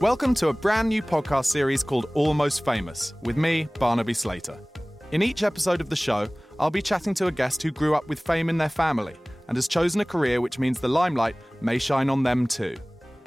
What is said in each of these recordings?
Welcome to a brand new podcast series called Almost Famous with me, Barnaby Slater. In each episode of the show, I'll be chatting to a guest who grew up with fame in their family and has chosen a career which means the limelight may shine on them too.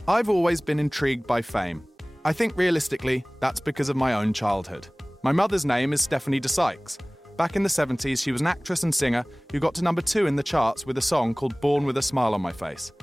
I've always been intrigued by fame. I think realistically, that's because of my own childhood. My mother's name is Stephanie de Sykes. Back in the 70s, she was an actress and singer who got to number two in the charts with a song called Born with a Smile on My Face.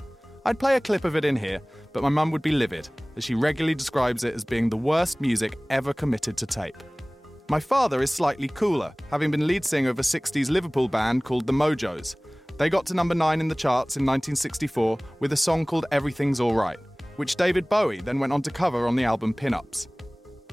I'd play a clip of it in here, but my mum would be livid, as she regularly describes it as being the worst music ever committed to tape. My father is slightly cooler, having been lead singer of a 60s Liverpool band called the Mojos. They got to number 9 in the charts in 1964 with a song called Everything's Alright, which David Bowie then went on to cover on the album Pin-Ups.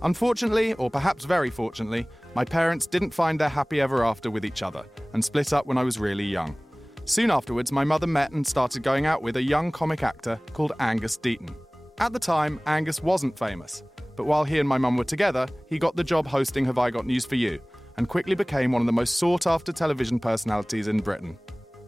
Unfortunately, or perhaps very fortunately, my parents didn't find their happy ever after with each other and split up when I was really young. Soon afterwards, my mother met and started going out with a young comic actor called Angus Deayton. At the time, Angus wasn't famous, but while he and my mum were together, he got the job hosting Have I Got News for You and quickly became one of the most sought after television personalities in Britain.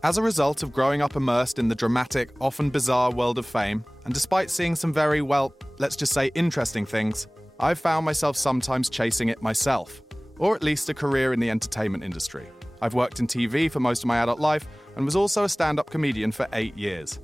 As a result of growing up immersed in the dramatic, often bizarre world of fame, and despite seeing some very, well, let's just say interesting things, I've found myself sometimes chasing it myself, or at least a career in the entertainment industry. I've worked in TV for most of my adult life and was also a stand up comedian for eight years.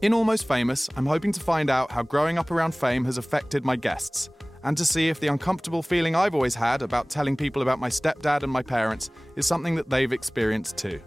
In Almost Famous, I'm hoping to find out how growing up around fame has affected my guests, and to see if the uncomfortable feeling I've always had about telling people about my stepdad and my parents is something that they've experienced too.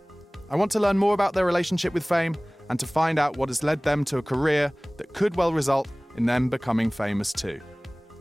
I want to learn more about their relationship with fame and to find out what has led them to a career that could well result in them becoming famous too.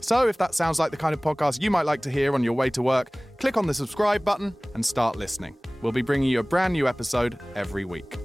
So, if that sounds like the kind of podcast you might like to hear on your way to work, click on the subscribe button and start listening. We'll be bringing you a brand new episode every week.